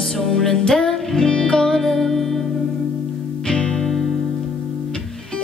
solen den går ned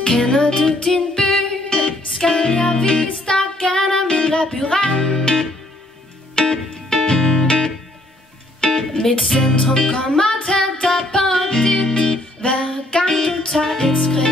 Kender du din by? Skal jeg vise dig gerne min labyrint? Mit centrum kommer tæt på dit Hver gang du tager et skridt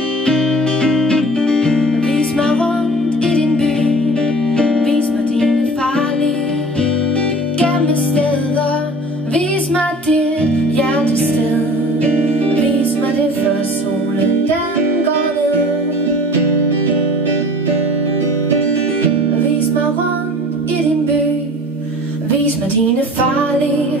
dine farlige.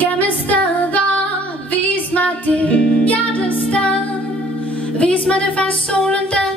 Gemme steder Vis mig dit hjerte sted. Vis mig det før solen den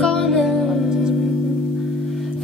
går ned.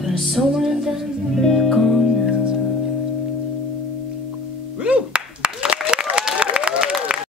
Før solen